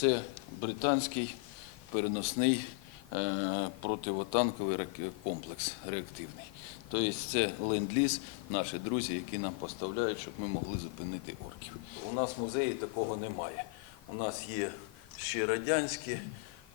Це британський переносний е, противотанковий комплекс реактивний. Тобто це ленд-ліз, наші друзі, які нам поставляють, щоб ми могли зупинити орків. У нас в музеї такого немає. У нас є ще радянські,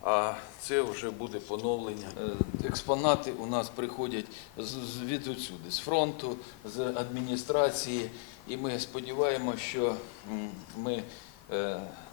а це вже буде поновлення. Е, Експонати у нас приходять від отсюди, з фронту, з адміністрації. І ми сподіваємося, що ми,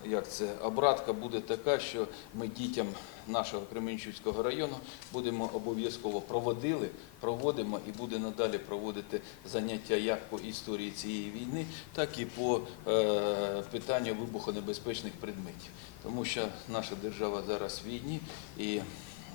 як це, обратка буде така, що ми дітям нашого Кременчуцького району будемо обов'язково проводили, проводимо і буде надалі проводити заняття як по історії цієї війни, так і по е, питанню вибухонебезпечних предметів. Тому що наша держава зараз в війні і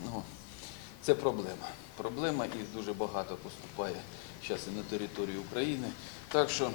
ну, це проблема. Проблема і дуже багато поступає зараз і на територію України. Так що,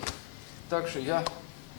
так що я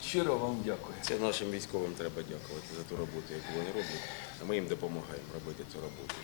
щиро вам дякую. Це нашим військовим треба дякувати за ту роботу, яку вони роблять. Ми їм допомагаємо робити цю роботу.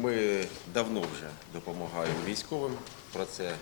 Ми давно вже допомагаємо військовим. Про це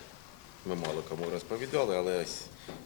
ми мало кому розповідали, але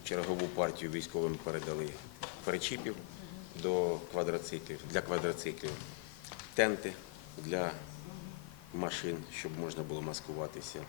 чергову партію військовим передали перечіпів до квадроциклів, для квадроциклів, тенти для машин, щоб можна було маскуватися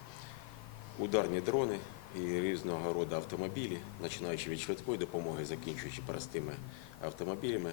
ударні дрони і різного роду автомобілі, починаючи від швидкої допомоги, закінчуючи простими автомобілями.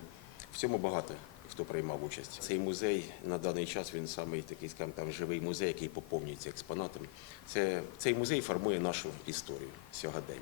В цьому багато хто приймав участь. Цей музей на даний час він самий такий, скажімо, там живий музей, який поповнюється експонатами. Це цей музей формує нашу історію сьогодення.